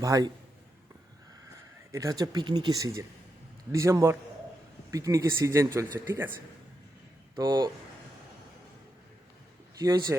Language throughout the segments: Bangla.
ভাই, এটা হচ্ছে পিকনিকের সিজন ডিসেম্বর পিকনিকের সিজন চলছে, ঠিক আছে? তো কী হয়েছে?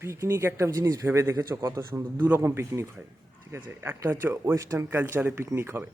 পিকনিক একটা জিনিস ভেবে দেখেছ? কত সুন্দর দু রকম পিকনিক হয়, ঠিক আছে? একটা হচ্ছে ওয়েস্টার্ন কালচারে পিকনিক হবে।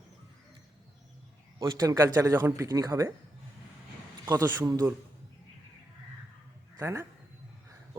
ওয়েস্টার্ন কালচারে যখন পিকনিক হবে, কত সুন্দর, তাই না?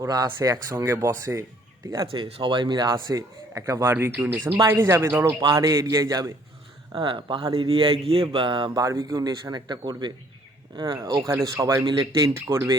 ওরা আসে, একসঙ্গে বসে ঠিক আছে? সবাই মিলে আসে একটা বারবিকিউ নেশন বাইরে যাবে ধরো পাহাড়ে এরিয়ায় যাবে। হ্যাঁ পাহাড় এরিয়ায় গিয়ে বারবিকিউ নেশন একটা করবে। হ্যাঁ ওখানে সবাই মিলে টেন্ট করবে।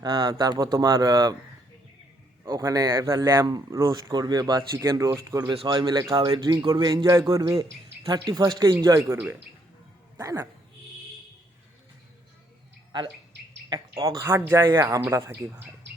হ্যাঁ, তারপর তোমার ওখানে একটা ল্যাম্প রোস্ট করবে বা চিকেন রোস্ট করবে। সবাই মিলে খাবে ড্রিঙ্ক করবে এনজয় করবে। থার্টি ফার্স্টকে এনজয় করবে। তাই না? আর এক অঘাট জায়গায় আমরা থাকি ভাই।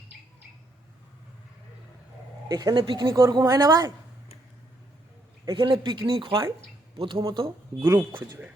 এখানে পিকনিক ওরকম হয় না ভাই? এখানে পিকনিক হয়, প্রথমত গ্রুপ খুঁজবে।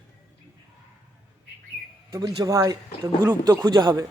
তো বলছো, ভাই, তো গ্রুপ তো খুঁজে হবে।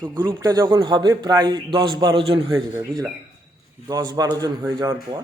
তো গ্রুপটা যখন হবে, প্রায় দশ বারো জন হয়ে যাবে, বুঝলা? দশ বারো জন হয়ে যাওয়ার পর,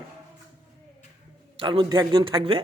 তার মধ্যে একজন থাকবে।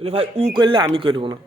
বলে, ভাই, উ করলে আমি করব না।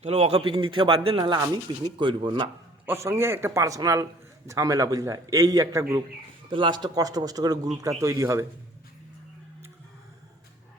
তাহলে ওকে পিকনিক থেকে বাদ দে, নাহলে আমি পিকনিক করব না। ওর সঙ্গে একটা পার্সোনাল ঝামেলা, বুঝলা? এই একটা গ্রুপ তো লাস্টে কষ্ট কষ্ট করে গ্রুপটা তৈরি হবে।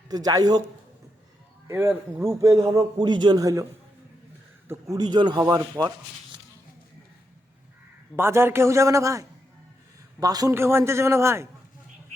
তো যাই হোক, এবার গ্রুপে ধরো কুড়ি জন হইল। তো কুড়ি জন হওয়ার পর বাজার কেউ যাবে না ভাই। বাসন কেউ আনতে যাবে না ভাই।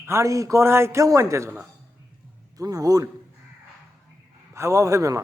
হাঁড়ি, কড়াই কেউ আনতে যাবে না। তুমি ভুল। ভাবা ভেবে না।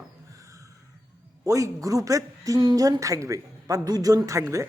ওই গ্রুপে তিনজন থাকবে বা দুজন থাকবে।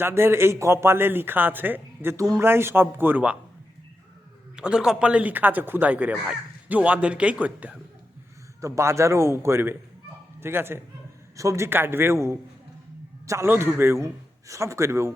যাদের এই কপালে লিখা আছে যে তোমরাই সব করবা, ওদের কপালে লিখা আছে খুদাই করে ভাই, যে ওদেরকেই করতে হবে। তো বাজারও ও করবে, ঠিক আছে? সবজি কাটবে ও চালও ধুবে ও সব করবে ও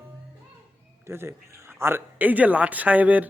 ঠিক আছে? আর এই যে লাট সাহেবের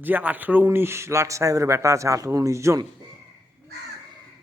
যে আঠেরো উনিশ, লাট সাহেবের বেটা আছে আঠেরো উনিশ জন,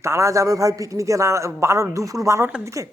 তারা যাবে ভাই পিকনিকে বারো, দুপুর বারোটার দিকে?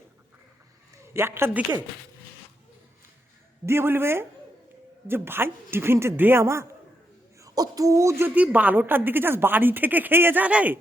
একটার দিকে? দিয়ে বলবে যে ভাই টিফিনটা দে আমার। ও তুই যদি বারোটার দিকে যাস বাড়ি থেকে খেয়ে যা রে।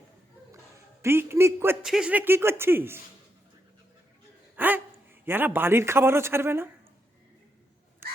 পিকনিক করছিস রে কি করছিস? হ্যাঁ? এরা বাড়ির খাবারও ছাড়বে না।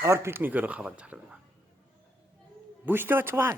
আর পিকনিকেরও খাবার ছাড়বে না। বুঝতে পারছ ভাই?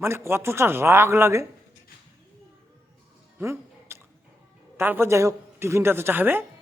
মানে কতটা রাগ লাগে। হুম? তারপর যাই হোক টিফিনটা তো চাইবে।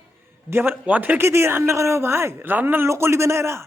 দিয়ে আবার ওদেরকে দিয়ে রান্না করাবে ভাই। রান্নার লোকও নিবে না এরা।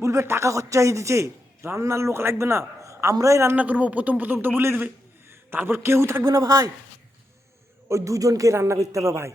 বলবে, টাকা খরচা হয়ে দিচ্ছে রান্নার লোক লাগবে না। আমরাই রান্না করব, প্রথম প্রথম তো বলে দেবে। তারপর কেউ থাকবে না ভাই। ওই দুজনকে রান্না করতে হবে ভাই।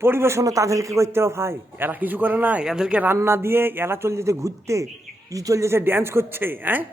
পরিবেশনও তাদেরকে করতে হবে ভাই। এরা কিছু করে না। এদেরকে রান্না দিয়ে এরা চলে যেতে ঘুরতে। ই চলে যেতে ড্যান্স করছে হ্যাঁ?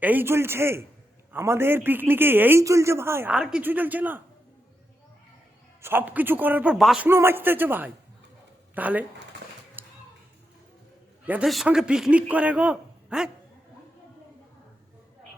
এই চলছে। আমাদের পিকনিকে এই চলছে ভাই। আর কিছু চলছে না। সব কিছু করার পর বাসনও মাজতে হচ্ছে ভাই। তাহলে এদের সঙ্গে পিকনিক করে গো হ্যাঁ?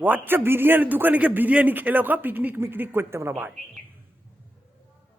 ও আচ্ছা বিরিয়ানির দোকানে গিয়ে বিরিয়ানি খেলে গো পিকনিক মিকনিক করতে না ভাই।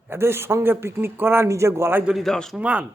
এদের সঙ্গে পিকনিক করা, নিজে গলায় দড়ি দেওয়া সমান।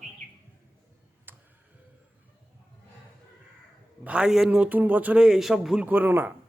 ভাই, এই নতুন বছরে এইসব ভুল করো না।